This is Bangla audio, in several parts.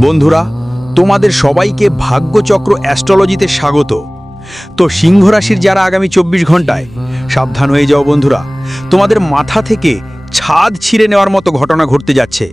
বন্ধুরা, তোমাদের সবাইকে ভাগ্যচক্র অ্যাস্ট্রোলজিতে স্বাগত। তো সিংহ রাশির যারা আগামী চব্বিশ ঘন্টায়, সাবধান হয়ে যাও বন্ধুরা। তোমাদের মাথা থেকে ছাদ ছিঁড়ে নেওয়ার মতো ঘটনা ঘটতে যাচ্ছে।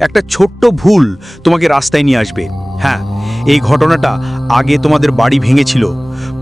একটা ছোট্ট ভুল তোমাকে রাস্তায় নিয়ে আসবে। হ্যাঁ এই ঘটনাটা আগে তোমাদের বাড়ি ভেঙেছিল,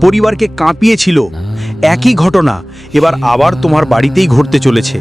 পরিবারকে কাঁপিয়েছিল। একই ঘটনা এবার আবার তোমার বাড়িতেই ঘটতে চলেছে।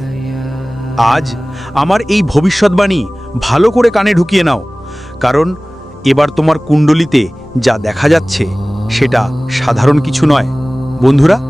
আজ আমার এই ভবিষ্যৎবাণী ভালো করে কানে ঢুকিয়ে নাও। কারণ এবার তোমার কুণ্ডলিতে যা দেখা যাচ্ছে, সেটা সাধারণ কিছু নয়। বন্ধুরা,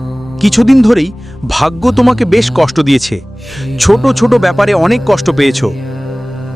কিছুদিন ধরেই ভাগ্য তোমাকে বেশ কষ্ট দিয়েছে। ছোট ছোট ব্যাপারে অনেক কষ্ট পেয়েছ।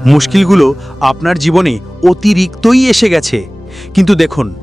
মুশকিলগুলো আপনার জীবনে অতিরিক্তই এসে গেছে। কিন্তু দেখুন,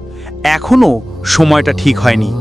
এখনও সময়টা ঠিক হয়নি।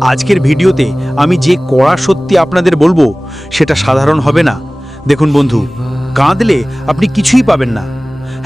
আজকের ভিডিওতে আমি যে কড়া সত্যি আপনাদের বলব, সেটা সাধারণ হবে না। দেখুন বন্ধু, কাঁদলে আপনি কিছুই পাবেন না।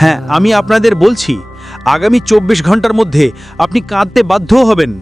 হ্যাঁ আমি আপনাদের বলছি, আগামী চব্বিশ ঘণ্টার মধ্যে আপনি কাঁদতে বাধ্যও হবেন।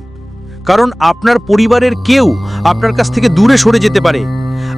কারণ আপনার পরিবারের কেউ আপনার কাছ থেকে দূরে সরে যেতে পারে।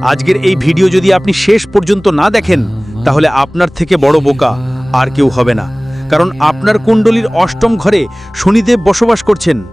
আজকের এই ভিডিও যদি আপনি শেষ পর্যন্ত না দেখেন, তাহলে আপনার থেকে বড় বোকা আর কেউ হবে না। কারণ আপনার কুণ্ডলীর অষ্টম ঘরে শনিদেব বসবাস করছেন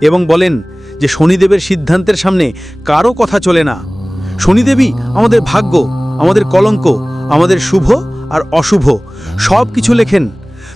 এবং বলেন যে শনিদেবের সিদ্ধান্তের সামনে কারও কথা চলে না। শনিদেবী আমাদের ভাগ্য, আমাদের কলঙ্ক, আমাদের শুভ আর অশুভ সব কিছু লেখেন।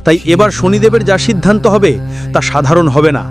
তাই এবার শনিদেবের যা সিদ্ধান্ত হবে, তা সাধারণ হবে না।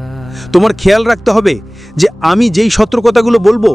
তোমার খেয়াল রাখতে হবে যে আমি যেই সতর্কতাগুলো বলব,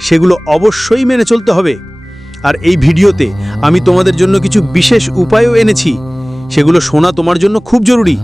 সেগুলো অবশ্যই মেনে চলতে হবে। আর এই ভিডিওতে আমি তোমাদের জন্য কিছু বিশেষ উপায়ও এনেছি। সেগুলো শোনা তোমার জন্য খুব জরুরি।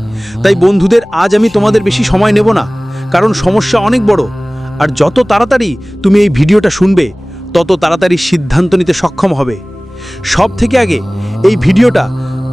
তাই বন্ধুদের, আজ আমি তোমাদের বেশি সময় নেব না, কারণ সমস্যা অনেক বড়। আর যত তাড়াতাড়ি তুমি এই ভিডিওটা শুনবে, তত তাড়াতাড়ি সিদ্ধান্ত নিতে সক্ষম হবে। সব থেকে আগে এই ভিডিওটা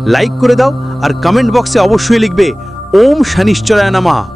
লাইক করে দাও আর কমেন্ট বক্সে অবশ্যই লিখবে, ওম শনিশ্চরায় নামা।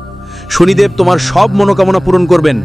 শনিদেব তোমার সব মনোকামনা পূরণ করবেন।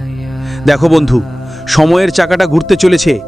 দেখো বন্ধু, সময়ের চাকাটা ঘুরতে চলেছে।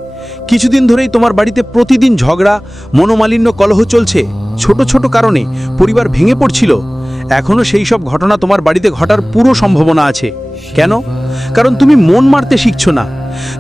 কিছুদিন ধরেই তোমার বাড়িতে প্রতিদিন ঝগড়া, মনোমালিন্য, কলহ চলছে। ছোট ছোট কারণে পরিবার ভেঙে পড়ছিল। এখনও সেই সব ঘটনা তোমার বাড়িতে ঘটার পুরো সম্ভাবনা আছে। কেন? কারণ তুমি মন মারতে শিখছ না।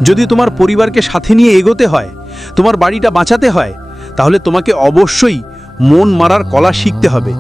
যদি তোমার পরিবারকে সাথে নিয়ে এগোতে হয় তোমার বাড়িটা বাঁচাতে হয়, তাহলে তোমাকে অবশ্যই মন মারার কলা শিখতে হবে।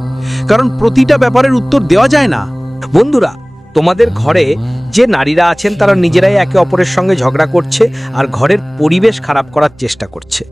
কারণ প্রতিটা ব্যাপারের উত্তর দেওয়া যায় না। বন্ধুরা, তোমাদের ঘরে যে নারীরা আছেন, তারা নিজেরাই একে অপরের সঙ্গে ঝগড়া করছে আর ঘরের পরিবেশ খারাপ করার চেষ্টা করছে।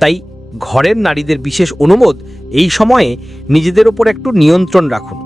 তাই ঘরের নারীদের বিশেষ অনুমোদ এই সময়ে নিজেদের ওপর একটু নিয়ন্ত্রণ রাখুন।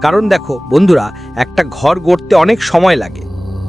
কারণ দেখো, বন্ধুরা, একটা ঘর গড়তে অনেক সময় লাগে,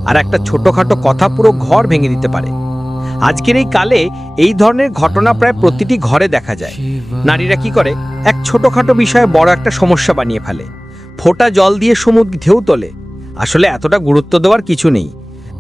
আর একটা ছোটোখাটো কথা পুরো ঘর ভেঙে দিতে পারে। আজকের এই কালে এই ধরনের ঘটনা প্রায় প্রতিটি ঘরে দেখা যায়। নারীরা কি করে? এক ছোটোখাটো বিষয়ে বড় একটা সমস্যা বানিয়ে ফেলে। ফোঁটা জল দিয়ে সমুদ্র ঢেউ তোলে। আসলে এতটা গুরুত্ব দেওয়ার কিছু নেই।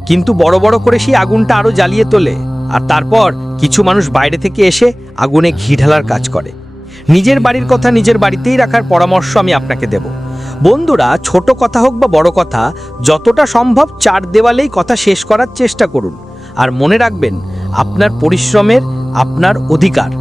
কিন্তু বড় বড় করে সেই আগুনটা আরও জ্বালিয়ে তোলে। আর তারপর কিছু মানুষ বাইরে থেকে এসে আগুনে ঘি ঢালার কাজ করে। নিজের বাড়ির কথা নিজের বাড়িতেই রাখার পরামর্শ আমি আপনাকে দেব। বন্ধুরা, ছোট কথা হোক বা বড় কথা, যতটা সম্ভব চার দেওয়ালেই কথা শেষ করার চেষ্টা করুন। আর মনে রাখবেন, আপনার পরিশ্রমের আপনার অধিকার।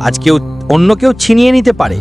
আজ কেউ অন্য কেউ ছিনিয়ে নিতে পারে,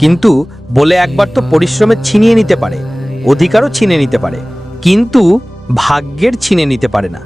কিন্তু বলে একবার তো পরিশ্রমের ছিনিয়ে নিতে পারে, অধিকারও ছিনে নিতে পারে, কিন্তু ভাগ্যের ছিনে নিতে পারে না।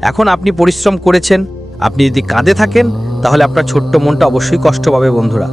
এখন আপনি পরিশ্রম করেছেন, আপনি যদি কাঁদে থাকেন, তাহলে আপনার ছোট্ট মনটা অবশ্যই কষ্ট পাবে বন্ধুরা।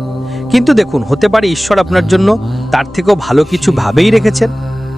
কিন্তু দেখুন, হতে পারে ঈশ্বর আপনার জন্য তার থেকেও ভালো কিছু ভাবেই রেখেছেন।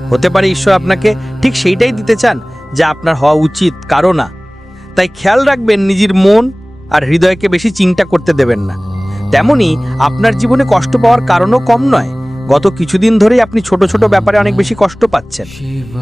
হতে পারে ঈশ্বর আপনাকে ঠিক সেইটাই দিতে চান, যা আপনার হওয়া উচিত কারও না। তাই খেয়াল রাখবেন নিজের মন আর হৃদয়কে বেশি চিন্তা করতে দেবেন না। তেমনি আপনার জীবনে কষ্ট পাওয়ার কারণও কম নয়। গত কিছুদিন ধরেই আপনি ছোট ছোট ব্যাপারে অনেক বেশি কষ্ট পাচ্ছেন।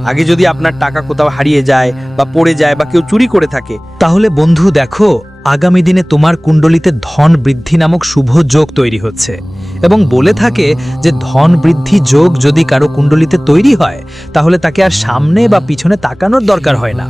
আগে যদি আপনার টাকা কোথাও হারিয়ে যায় বা পড়ে যায় বা কেউ চুরি করে থাকে, তাহলে বন্ধু দেখো আগামী দিনে তোমার কুণ্ডলিতে ধন বৃদ্ধি নামক শুভ যোগ তৈরি হচ্ছে। এবং বলে থাকে যে ধন বৃদ্ধি যোগ যদি কারও কুণ্ডলিতে তৈরি হয়, তাহলে তাকে আর সামনে বা পিছনে তাকানোর দরকার হয় না।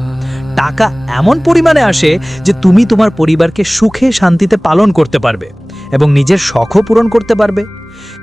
টাকা এমন পরিমাণে আসে যে তুমি তোমার পরিবারকে সুখে শান্তিতে পালন করতে পারবে এবং নিজের শখও পূরণ করতে পারবে।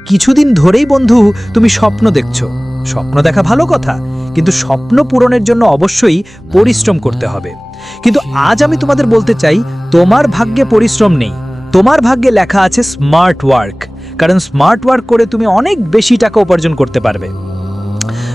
কিছুদিন ধরেই বন্ধু, তুমি স্বপ্ন দেখছ। স্বপ্ন দেখা ভালো কথা, কিন্তু স্বপ্ন পূরণের জন্য অবশ্যই পরিশ্রম করতে হবে। কিন্তু আজ আমি তোমাদের বলতে চাই, তোমার ভাগ্যে পরিশ্রম নেই। তোমার ভাগ্যে লেখা আছে স্মার্ট ওয়ার্ক কারণ স্মার্ট ওয়ার্ক করে তুমি অনেক বেশি টাকা উপার্জন করতে পারবে।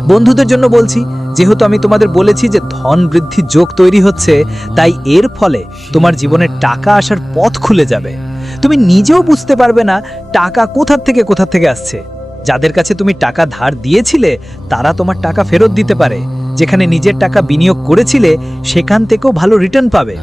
বন্ধুদের জন্য বলছি, যেহেতু আমি তোমাদের বলেছি যে ধন বৃদ্ধি যোগ তৈরি হচ্ছে, তাই এর ফলে তোমার জীবনে টাকা আসার পথ খুলে যাবে। তুমি নিজেও বুঝতে পারবে না টাকা কোথার থেকে কোথা থেকে আসছে। যাদের কাছে তুমি টাকা ধার দিয়েছিলে, তারা তোমার টাকা ফেরত দিতে পারে। যেখানে নিজের টাকা বিনিয়োগ করেছিলে, সেখান থেকেও ভালো রিটার্ন পাবে।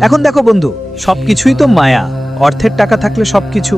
এখন দেখো বন্ধু সব কিছুই তো মায়া। অর্থের টাকা থাকলে সব কিছু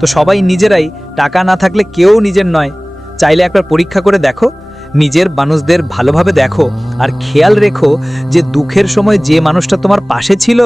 তো সবাই নিজেরাই, টাকা না থাকলে কেউ নিজের নয়। চাইলে একবার পরীক্ষা করে দেখো। নিজের মানুষদের ভালোভাবে দেখো। আর খেয়াল রেখো যে দুঃখের সময় যে মানুষটা তোমার পাশে ছিল,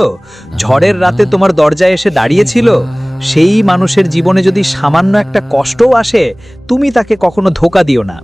ঝড়ের রাতে তোমার দরজায় এসে দাঁড়িয়েছিল, সেই মানুষের জীবনে যদি সামান্য একটা কষ্টও আসে, তুমি তাকে কখনো ধোকা দিও না।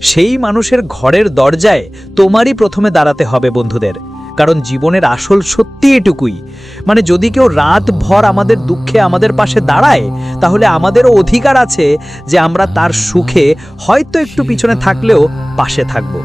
সেই মানুষের ঘরের দরজায় তোমারই প্রথমে দাঁড়াতে হবে বন্ধুদের। কারণ জীবনের আসল সত্যি এটুকুই। মানে যদি কেউ রাত ভর আমাদের দুঃখে আমাদের পাশে দাঁড়ায়, তাহলে আমাদেরও অধিকার আছে যে আমরা তার সুখে হয়তো একটু পিছনে থাকলেও পাশে থাকব।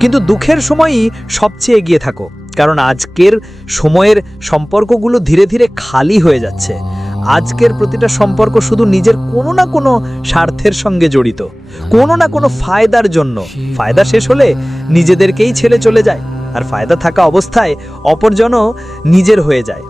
কিন্তু দুঃখের সময়ই সবচেয়ে এগিয়ে থাকো। কারণ আজকের সময়ের সম্পর্কগুলো ধীরে ধীরে খালি হয়ে যাচ্ছে। আজকের প্রতিটা সম্পর্ক শুধু নিজের কোনো না কোনো স্বার্থের সঙ্গে জড়িত, কোনো না কোনো ফায়দার জন্য। ফায়দা শেষ হলে নিজেদেরকেই ছেড়ে চলে যায়, আর ফায়দা থাকা অবস্থায় অপরজনও নিজের হয়ে যায়।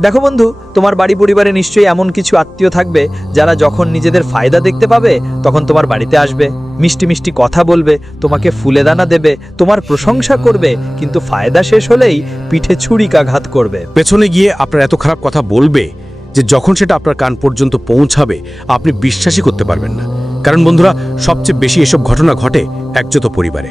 দেখো বন্ধু, তোমার বাড়ি পরিবারে নিশ্চয়ই এমন কিছু আত্মীয় থাকবে, যারা যখন নিজেদের ফায়দা দেখতে পাবে, তখন তোমার বাড়িতে আসবে, মিষ্টি মিষ্টি কথা বলবে, তোমাকে ফুলে দানা দেবে, তোমার প্রশংসা করবে, কিন্তু ফায়দা শেষ হলেই পিঠে ছুরিকাঘাত করবে। পেছনে গিয়ে আপনার এত খারাপ কথা বলবে যে যখন সেটা আপনার কান পর্যন্ত পৌঁছাবে, আপনি বিশ্বাসই করতে পারবেন না। কারণ বন্ধুরা, সবচেয়ে বেশি এসব ঘটনা ঘটে একজোত পরিবারে।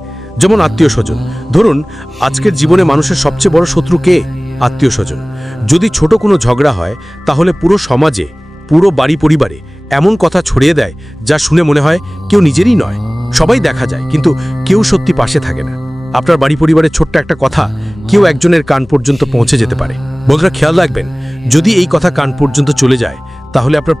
যেমন আত্মীয় স্বজন। ধরুন, আজকের জীবনে মানুষের সবচেয়ে বড় শত্রু কে? আত্মীয় স্বজন। যদি ছোট কোনো ঝগড়া হয়, তাহলে পুরো সমাজে, পুরো বাড়ি পরিবারে এমন কথা ছড়িয়ে দেয়, যা শুনে মনে হয় কেউ নিজেরই নয়। সবাই দেখা যায়, কিন্তু কেউ সত্যি পাশে থাকে না। আপনার বাড়ি পরিবারের ছোট্ট একটা কথা, কেউ একজনের কান পর্যন্ত পৌঁছে যেতে পারে। বন্ধুরা, খেয়াল রাখবেন যদি এই কথা কান পর্যন্ত চলে যায়, তাহলে আপনার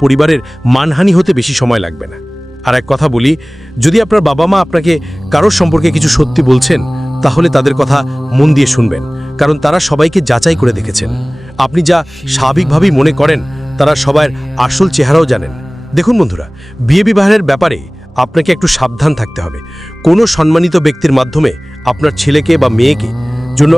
পরিবারের মানহানি হতে বেশি সময় লাগবে না। আর এক কথা বলি, যদি আপনার বাবা মা আপনাকে কারোর সম্পর্কে কিছু সত্যি বলছেন, তাহলে তাদের কথা মন দিয়ে শুনবেন, কারণ তারা সবাইকে যাচাই করে দেখেছেন। আপনি যা স্বাভাবিকভাবেই মনে করেন, তারা সবার আসল চেহারাও জানেন। দেখুন বন্ধুরা, বিয়ে বিবাহের ব্যাপারে আপনাকে একটু সাবধান থাকতে হবে। কোনো সম্মানিত ব্যক্তির মাধ্যমে আপনার ছেলেকে বা মেয়েকে জন্য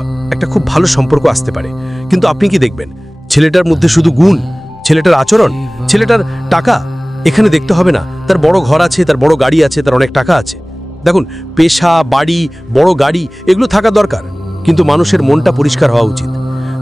একটা খুব ভালো সম্পর্ক আসতে পারে। কিন্তু আপনি কি দেখবেন? ছেলেটার মধ্যে শুধু গুণ, ছেলেটার আচরণ, ছেলেটার টাকা, এখানে দেখতে হবে না। তার বড় ঘর আছে, তার বড় গাড়ি আছে, তার অনেক টাকা আছে। দেখুন, পেশা, বাড়ি, বড় গাড়ি, এগুলো থাকা দরকার। কিন্তু মানুষের মনটা পরিষ্কার হওয়া উচিত।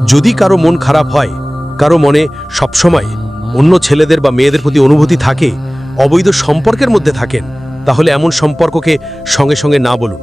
যদি কারও মন খারাপ হয়, কারও মনে সবসময় অন্য ছেলেদের বা মেয়েদের প্রতি অনুভূতি থাকে, অবৈধ সম্পর্কের মধ্যে থাকেন, তাহলে এমন সম্পর্ককে সঙ্গে সঙ্গে না বলুন।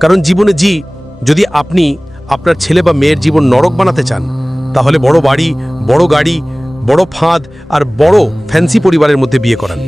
কারণ জীবনে জি, যদি আপনি আপনার ছেলে বা মেয়ের জীবন নরক বানাতে চান তাহলে বড় বাড়ি, বড় গাড়ি, বড় ফাঁদ আর বড় ফ্যান্সি পরিবারের মধ্যে বিয়ে করান।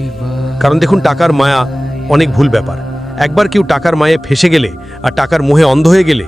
কারণ দেখুন, টাকার মায়া অনেক ভুল ব্যাপার। একবার কেউ টাকার মায়ে ফেসে গেলে আর টাকার মোহে অন্ধ হয়ে গেলে,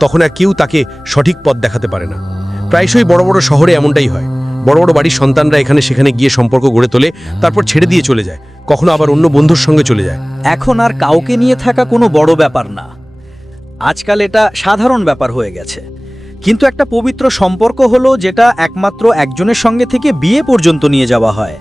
তখন আর কেউ তাকে সঠিক পথ দেখাতে পারে না। প্রায়শই বড় বড় শহরে এমনটাই হয়। বড় বড় বাড়ির সন্তানরা এখানে সেখানে গিয়ে সম্পর্ক গড়ে তোলে, তারপর ছেড়ে দিয়ে চলে যায়। কখনো আবার অন্য বন্ধুর সঙ্গে চলে যায়। এখন আর কাউকে নিয়ে থাকা কোনো বড় ব্যাপার না। আজকাল এটা সাধারণ ব্যাপার হয়ে গেছে। কিন্তু একটা পবিত্র সম্পর্ক হলো যেটা একমাত্র একজনের সঙ্গে থেকে বিয়ে পর্যন্ত নিয়ে যাওয়া হয়।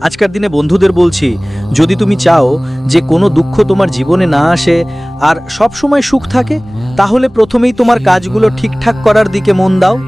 আজকের দিনে বন্ধুদের বলছি, যদি তুমি চাও যে কোনো দুঃখ তোমার জীবনে না আসে আর সব সময় সুখ থাকে, তাহলে প্রথমেই তোমার কাজগুলো ঠিকঠাক করার দিকে মন দাও।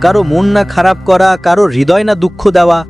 কারও মন না খারাপ করা, কারও হৃদয় না দুঃখ দেওয়া,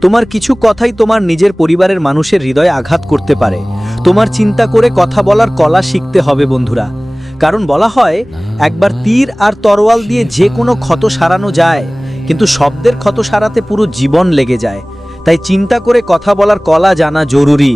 তোমার কিছু কথাই তোমার নিজের পরিবারের মানুষের হৃদয়ে আঘাত করতে পারে। তোমার চিন্তা করে কথা বলার কলা শিখতে হবে বন্ধুরা। কারণ বলা হয়, একবার তীর আর তরোয়াল দিয়ে যে কোনো ক্ষত সারানো যায়, কিন্তু শব্দের ক্ষত সারাতে পুরো জীবন লেগে যায়। তাই চিন্তা করে কথা বলার কলা জানা জরুরি,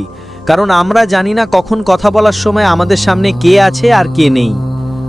কারণ আমরা জানি না কখন কথা বলার সময় আমাদের সামনে কে আছে আর কে নেই।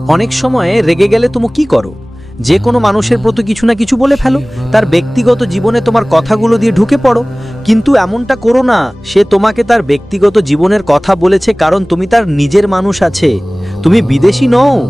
অনেক সময় রেগে গেলে তুমি কি করো? যে কোনো মানুষের প্রতি কিছু না কিছু বলে ফেলো। তার ব্যক্তিগত জীবনে তোমার কথাগুলো দিয়ে ঢুকে পড়ো। কিন্তু এমনটা করো না, সে তোমাকে তার ব্যক্তিগত জীবনের কথা বলেছে কারণ তুমি তার নিজের মানুষ আছে। তুমি বিদেশি নও।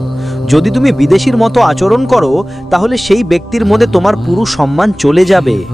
যদি তুমি বিদেশির মতো আচরণ করো, তাহলে সেই ব্যক্তির মধ্যে তোমার পুরো সম্মান চলে যাবে।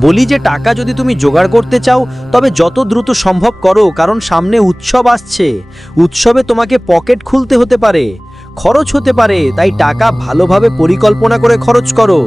বলি যে টাকা যদি তুমি জোগাড় করতে চাও, তবে যত দ্রুত সম্ভব করো, কারণ সামনে উৎসব আসছে। উৎসবে তোমাকে পকেট খুলতে হতে পারে। খরচ হতে পারে, তাই টাকা ভালোভাবে পরিকল্পনা করে খরচ করো।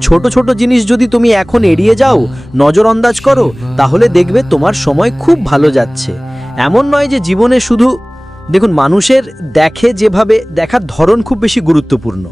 ছোট ছোট জিনিস যদি তুমি এখন এড়িয়ে যাও, নজরআন্দাজ করো, তাহলে দেখবে তোমার সময় খুব ভালো যাচ্ছে। এমন নয় যে জীবনে শুধু, দেখুন, মানুষের দেখে যেভাবে দেখার ধরন খুব বেশি গুরুত্বপূর্ণ।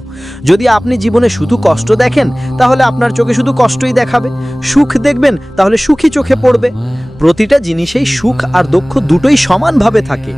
যদি আপনি জীবনে শুধু কষ্ট দেখেন, তাহলে আপনার চোখে শুধু কষ্টই দেখাবে। সুখ দেখবেন, তাহলে সুখী চোখে পড়বে। প্রতিটা জিনিসেই সুখ আর দুঃখ দুটোই সমানভাবে থাকে।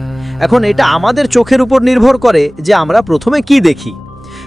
এখন এটা আমাদের চোখের উপর নির্ভর করে যে আমরা প্রথমে কি দেখি।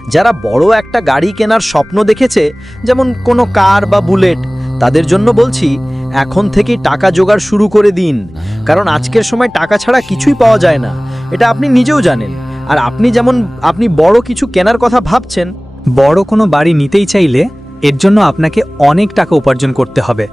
যারা বড় একটা গাড়ি কেনার স্বপ্ন দেখেছে, যেমন কোনো কার বা বুলেট, তাদের জন্য বলছি, এখন থেকেই টাকা জোগাড় শুরু করে দিন। কারণ আজকের সময় টাকা ছাড়া কিছুই পাওয়া যায় না। এটা আপনি নিজেও জানেন। আর আপনি যেমন, আপনি বড় কিছু কেনার কথা ভাবছেন, বড় কোনো বাড়ি নিতেই চাইলে এর জন্য আপনাকে অনেক টাকা উপার্জন করতে হবে।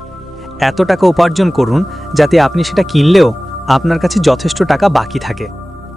এত টাকা উপার্জন করুন যাতে আপনি সেটা কিনলেও আপনার কাছে যথেষ্ট টাকা বাকি থাকে।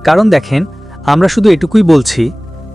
কারণ দেখেন, আমরা শুধু এটুকুই বলছি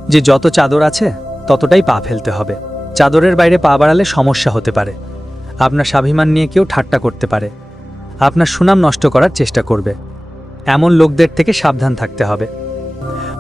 যে যত চাদর আছে, ততটাই পা ফেলতে হবে। চাদরের বাইরে পা বাড়ালে সমস্যা হতে পারে। আপনার স্বাভিমান নিয়ে কেউ ঠাট্টা করতে পারে। আপনার সুনাম নষ্ট করার চেষ্টা করবে। এমন লোকদের থেকে সাবধান থাকতে হবে।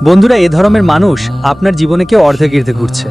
বন্ধুরা, এ ধরনের মানুষ আপনার জীবনে কেউ অর্ধেগীর্ধে ঘুরছে।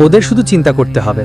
ওদের শুধু চিন্তা করতে হবে।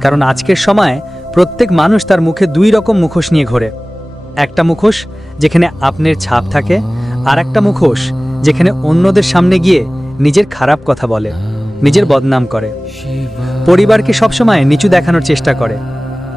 কারণ আজকের সময় প্রত্যেক মানুষ তার মুখে দুই রকম মুখোশ নিয়ে ঘোরে। একটা মুখোশ যেখানে আপনার ছাপ থাকে আর একটা মুখোশ যেখানে অন্যদের সামনে গিয়ে নিজের খারাপ কথা বলে, নিজের বদনাম করে। পরিবারকে সবসময় নিচু দেখানোর চেষ্টা করে।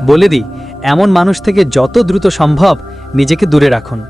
বলে দিই, এমন মানুষ থেকে যত দ্রুত সম্ভব নিজেকে দূরে রাখুন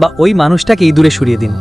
বা ওই মানুষটাকেই দূরে সরিয়ে দিন।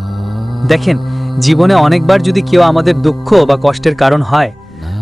দেখেন, জীবনে অনেকবার যদি কেউ আমাদের দুঃখ বা কষ্টের কারণ হয়,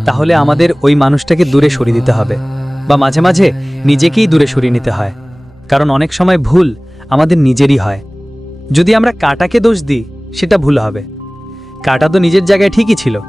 তাহলে আমাদের ওই মানুষটাকে দূরে সরিয়ে দিতে হবে বা মাঝে মাঝে নিজেকেই দূরে সরিয়ে নিতে হয়। কারণ অনেক সময় ভুল আমাদের নিজেরই হয়। যদি আমরা কাটাকে দোষ দিই, সেটা ভুল হবে। কাটা তো নিজের জায়গায় ঠিকই ছিল।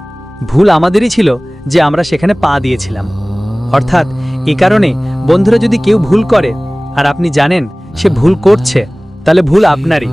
ভুল আমাদেরই ছিল যে আমরা সেখানে পা দিয়েছিলাম। অর্থাৎ এ কারণে বন্ধুরা যদি কেউ ভুল করে, আর আপনি জানেন সে ভুল করছে, তাহলে ভুল আপনারই,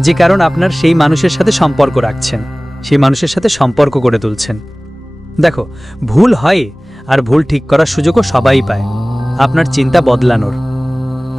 যে কারণ আপনার সেই মানুষের সাথে সম্পর্ক রাখছেন, সেই মানুষের সাথে সম্পর্ক করে তুলছেন। দেখো, ভুল হয়, আর ভুল ঠিক করার সুযোগও সবাই পায়। আপনার চিন্তা বদলানোর।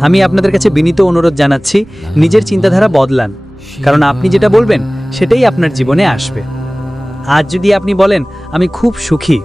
আমি আপনাদের কাছে বিনীত অনুরোধ জানাচ্ছি, নিজের চিন্তাধারা বদলান। কারণ আপনি যেটা বলবেন, সেটাই আপনার জীবনে আসবে। আজ যদি আপনি বলেন, আমি খুব সুখী।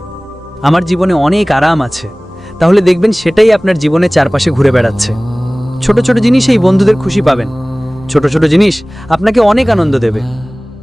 আমার জীবনে অনেক আরাম আছে। তাহলে দেখবেন সেটাই আপনার জীবনে চারপাশে ঘুরে বেড়াচ্ছে। ছোট ছোট জিনিসেই বন্ধুদের খুশি পাবেন। ছোট ছোট জিনিস আপনাকে অনেক আনন্দ দেবে।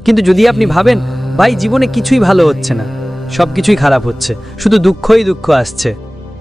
কিন্তু যদি আপনি ভাবেন, ভাই, জীবনে কিছুই ভালো হচ্ছে না। সব কিছুই খারাপ হচ্ছে। শুধু দুঃখই দুঃখ আসছে।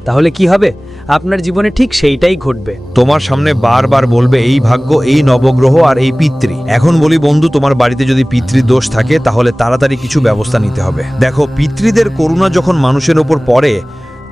তাহলে কি হবে? আপনার জীবনে ঠিক সেইটাই ঘটবে। তোমার সামনে বারবার বলবে, এই ভাগ্য, এই নবগ্রহ আর এই পিতৃ। এখন বলি, বন্ধু, তোমার বাড়িতে যদি পিতৃ দোষ থাকে, তাহলে তাড়াতাড়ি কিছু ব্যবস্থা নিতে হবে। দেখো, পিতৃদের করুণা যখন মানুষের ওপর পড়ে,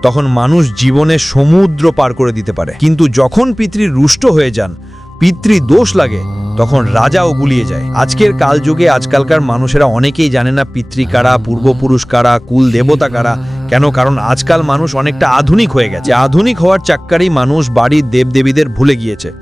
তখন মানুষ জীবনে সমুদ্র পার করে দিতে পারে। কিন্তু যখন পিতৃ রুষ্ট হয়ে যান, পিতৃ দোষ লাগে, তখন রাজাও গুলিয়ে যায়। আজকের কালযুগে, আজকালকার মানুষেরা অনেকেই জানে না পিতৃ কারা, পূর্বপুরুষ কারা, কুল দেবতা কারা। কেন? কারণ আজকাল মানুষ অনেকটা আধুনিক হয়ে গেছে। আধুনিক হওয়ার চাক্কারেই মানুষ বাড়ির দেবদেবীদের ভুলে গিয়েছে।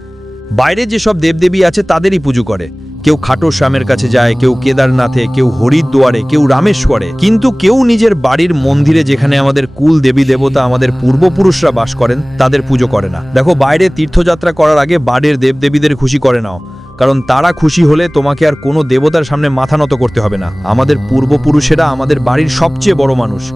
বাইরে যেসব দেবদেবী আছে, তাদেরই পুজো করে। কেউ খাটো শ্যামের কাছে যায়, কেউ কেদারনাথে, কেউ হরিদ্বারে, কেউ রামেশ্বরে। কিন্তু কেউ নিজের বাড়ির মন্দিরে যেখানে আমাদের কুল দেবী দেবতা, আমাদের পূর্বপুরুষরা বাস করেন, তাদের পুজো করে না। দেখো, বাইরে তীর্থযাত্রা করার আগে বাড়ির দেবদেবীদের খুশি করে নাও। কারণ তারা খুশি হলে তোমাকে আর কোনো দেবতার সামনে মাথা নত করতে হবে না। আমাদের পূর্বপুরুষেরা আমাদের বাড়ির সবচেয়ে বড় মানুষ।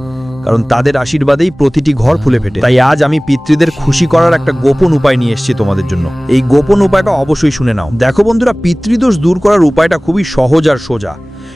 কারণ তাদের আশীর্বাদেই প্রতিটি ঘর ফুলে ফেটে। তাই আজ আমি পিতৃদের খুশি করার একটা গোপন উপায় নিয়ে এসেছি তোমাদের জন্য। এই গোপন উপায়টা অবশ্যই শুনে নাও। দেখো বন্ধুরা পিতৃদোষ দূর করার উপায়টা খুবই সহজ আর সোজা।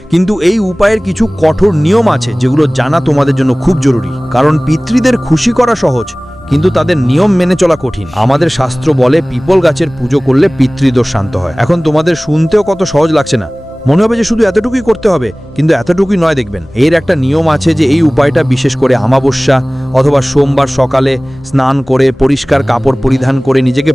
কিন্তু এই উপায়ের কিছু কঠোর নিয়ম আছে যেগুলো জানা তোমাদের জন্য খুব জরুরি। কারণ পিতৃদের খুশি করা সহজ কিন্তু তাদের নিয়ম মেনে চলা কঠিন। আমাদের শাস্ত্র বলে পিপল গাছের পুজো করলে পিতৃদোষ শান্ত হয়। এখন তোমাদের শুনতেও কত সহজ লাগছে না। মনে হবে যে শুধু এতটুকুই করতে হবে, কিন্তু এতটুকুই নয় দেখবেন। এর একটা নিয়ম আছে যে এই উপায়টা বিশেষ করে আমাবস্যা অথবা সোমবার সকালে স্নান করে, পরিষ্কার কাপড় পরিধান করে, নিজেকে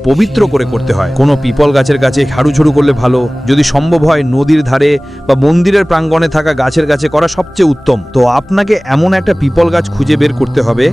পবিত্র করে করতে হয়। কোনো পিপল গাছের কাছে ঝাড়ু ঝাড়ুঝুড়ু করলে ভালো। যদি সম্ভব হয় নদীর ধারে বা মন্দিরের প্রাঙ্গণে থাকা গাছের কাছে করা সবচেয়ে উত্তম। তো আপনাকে এমন একটা পিপল গাছ খুঁজে বের করতে হবে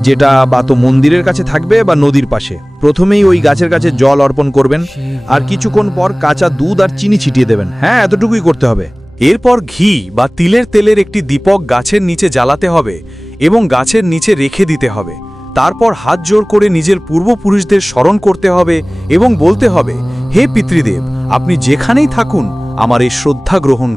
যেটা বা তো মন্দিরের কাছে থাকবে বা নদীর পাশে। প্রথমেই ওই গাছের কাছে জল অর্পণ করবেন, আর কিছুক্ষণ পর কাঁচা দুধ আর চিনি ছিটিয়ে দেবেন। হ্যাঁ এতটুকুই করতে হবে। এরপর ঘি বা তিলের তেলের একটি দীপক গাছের নিচে জ্বালাতে হবে এবং গাছের নিচে রেখে দিতে হবে। তারপর হাত জোর করে নিজের পূর্বপুরুষদের স্মরণ করতে হবে এবং বলতে হবে, হে পিতৃদেব, আপনি যেখানেই থাকুন, আমার এই শ্রদ্ধা গ্রহণ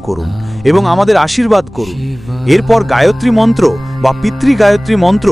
করুন এবং আমাদের আশীর্বাদ করুন। এরপর গায়ত্রী মন্ত্র বা পিতৃ গায়ত্রী মন্ত্র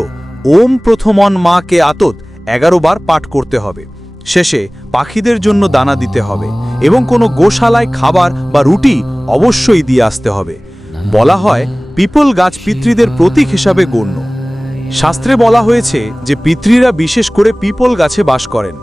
ওম প্রথমন মা কে আতত এগারো বার পাঠ করতে হবে। শেষে পাখিদের জন্য দানা দিতে হবে এবং কোনো গোশালায় খাবার বা রুটি অবশ্যই দিয়ে আসতে হবে। বলা হয়, পিপল গাছ পিতৃদের প্রতীক হিসাবে গণ্য। শাস্ত্রে বলা হয়েছে যে পিতৃরা বিশেষ করে পিপল গাছে বাস করেন।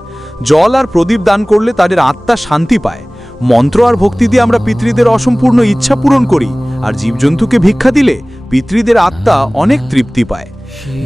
জল আর প্রদীপ দান করলে তাদের আত্মা শান্তি পায়। মন্ত্র আর ভক্তি দিয়ে আমরা পিতৃদের অসম্পূর্ণ ইচ্ছা পূরণ করি। আর জীবজন্তুকে ভিক্ষা দিলে পিতৃদের আত্মা অনেক তৃপ্তি পায়।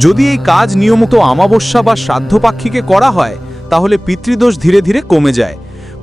যদি এই কাজ নিয়মিত আমাবস্যা বা শ্রাদ্ধ পাক্ষিকে করা হয়, তাহলে পিতৃদোষ ধীরে ধীরে কমে যায়।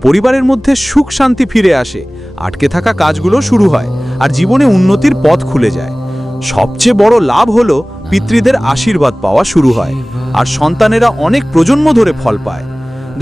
পরিবারের মধ্যে সুখ শান্তি ফিরে আসে, আটকে থাকা কাজগুলো শুরু হয়, আর জীবনে উন্নতির পথ খুলে যায়। সবচেয়ে বড় লাভ হলো পিতৃদের আশীর্বাদ পাওয়া শুরু হয়, আর সন্তানেরা অনেক প্রজন্ম ধরে ফল পায়।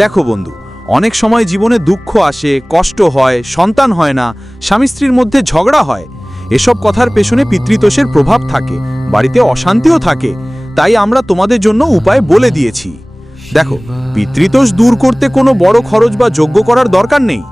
দেখো বন্ধু, অনেক সময় জীবনে দুঃখ আসে, কষ্ট হয়, সন্তান হয় না স্বামী স্ত্রীর মধ্যে ঝগড়া হয় এসব কথার পেছনে পিতৃতোষের প্রভাব থাকে, বাড়িতে অশান্তিও থাকে। তাই আমরা তোমাদের জন্য উপায় বলে দিয়েছি। দেখো পিতৃতোষ দূর করতে কোনো বড় খরচ বা যোগ্য করার দরকার নেই।